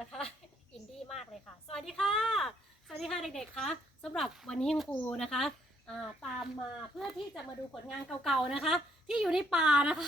นะคะ อินดี้มากเลยค่ะ สวัสดีค่ะ สวัสดีค่ะเด็กๆคะสำหรับวันนี้คุณครูนะคะอ่าตามมาเพื่อที่จะมาดูผลงานเก่าๆนะคะ ที่อยู่ในป่านะคะ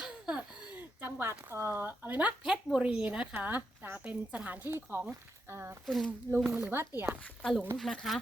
จังหวัดเอ่ออะไรนะเพชรบุรีนะคะจะเป็นสถานที่ของอคุณลุงหรือว่าเตี่ยตะหลุงนะคะ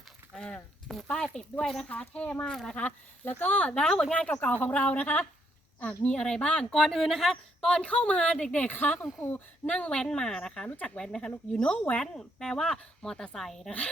มีป้ายติดด้วยนะคะ เท่มากนะคะ แล้วก็นะผลงานเก่าๆของเรานะคะ มีอะไรบ้างก่อนอื่นนะคะ ตอนเข้ามาเด็กๆคะคุณครูนั่งแว้นมานะคะ รู้จักแว้นไหมคะลูก you know แว้นแปลว่ามอเตอร์ไซค์นะคะ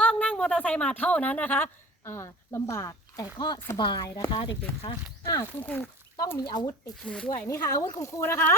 ต้องนั่งมอเตอร์ไซค์มาเท่านั้นนะคะอ่าลำบากแต่ก็สบายนะคะ เด็กๆคะอ่าคุณครูต้องมีอาวุธติดมือด้วยนี่ค่ะอาวุธคุณครูนะคะ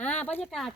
อ่าบรรยากาศ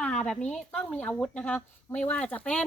ป่าแบบนี้ต้องมีอาวุธนะคะ ไม่ว่าจะเป็น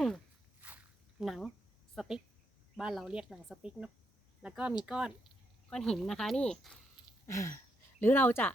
หนังสติ๊กบ้านเราเรียกหนังสติ๊กเนาะแล้วก็มีก้อนก้อนหินนะคะนี่ หรือเราจะ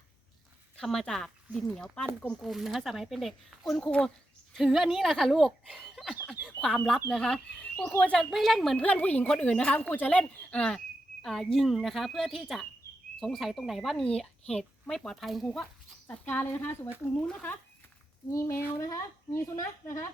ทำมาจากดินเหนียวปั้นกลมๆนะคะ สมัยเป็นเด็กคุณครูถืออันนี้แหละค่ะลูก ความลับนะคะคุณครูจะไม่เล่นเหมือนเพื่อนผู้หญิงคนอื่นนะคะคุณครูจะเล่นอ่าอ่ายิงนะคะ เพื่อที่จะสงสัยตรงไหนว่ามีเหตุไม่ปลอดภัยคุณครูก็จัดการเลยนะคะสมมติตรงนู้นนะคะ มีแมวนะคะ มีสุนัขนะคะ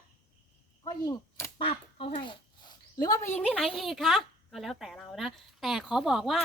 ก็ยิงปับเขาให้ หรือว่าไปยิงที่ไหนอีกคะก็แล้วแต่เรานะ แต่ขอบอกว่า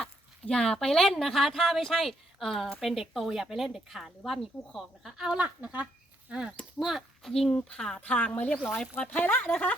อย่าไปเล่นนะคะ ถ้าไม่ใช่เอ่อเป็นเด็กโตอย่าไปเล่นเด็ดขาดหรือว่ามีผู้ครองนะคะ เอาละนะคะอ่าเมื่อยิงผ่าทางมาเรียบร้อยปลอดภัยละนะคะ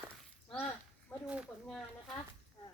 มามาดูผลงานนะคะอ่า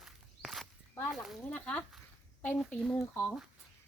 บ้านหลังนี้นะคะ เป็นฝีมือของ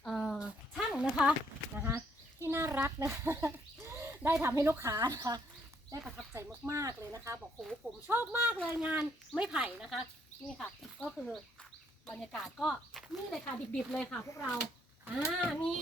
เอ่อช่างนะคะนะคะ ที่น่ารักนะคะได้ทำให้ลูกค้านะคะได้ประทับใจมากๆเลยนะคะ บอกโหผมชอบมากเลยงานไม่ไผ่นะคะ นี่ค่ะ ก็คือ บรรยากาศก็นี่เลยค่ะดิบๆเลยค่ะ พวกเราอ่านี่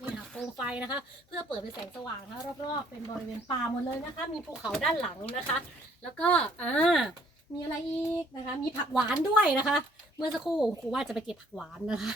นี่ค่ะโคมไฟนะคะ เพื่อเปิดเป็นแสงสว่างนะคะรอบๆเป็นบริเวณป่าหมดเลยนะคะ มีภูเขาด้านหลังนะคะ แล้วก็อ่ามีอะไรอีกนะคะ มีผักหวานด้วยนะคะ เมื่อสักครู่ครูว่าจะไปเก็บผักหวานนะคะ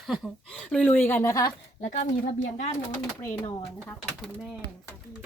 ลุยๆกันนะคะ แล้วก็มีระเบียงด้านโน้นมีเปรนอนนะคะ ของคุณแม่นะคะที่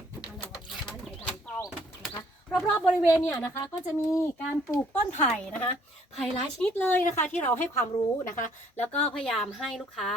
รอบๆบริเวณเนี่ยนะคะก็จะมีการปลูกต้นไผ่นะคะไผ่หลายชนิดเลยนะคะที่เราให้ความรู้นะคะ แล้วก็พยายามให้ลูกค้า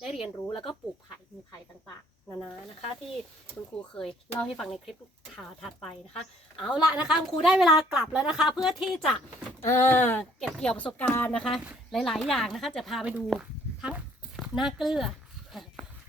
ได้เรียนรู้แล้วก็ปลูกไผ่มีไผ่ต่างๆนานานะคะ ที่คุณครูเคยเล่าให้ฟังในคลิปข่าวถัดไปนะคะ เอาละนะคะคุณครูได้เวลากลับแล้วนะคะ เพื่อที่จะเก็บเกี่ยวประสบการณ์นะคะ หลาย ๆ อย่างนะคะจะพาไปดูทั้งหน้าเกลือ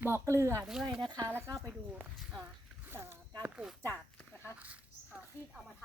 บอกเกลือด้วยนะคะ แล้วก็ไปดูการปลูกจาก ที่เอามาท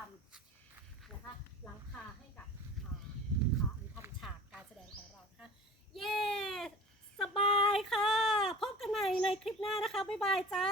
ำนะคะหลังคาให้กับอ่าขาหรือทำฉากการแสดงของเรานะคะเย้สบายค่ะ พบกันใหม่ในคลิปหน้านะคะ บ๊ายบายจ้า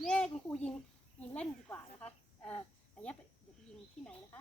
เย้คุณครูยิงยิงเล่นดีกว่านะคะเอ่ออันนี้เดี๋ยวไปยิงที่ไหนนะคะ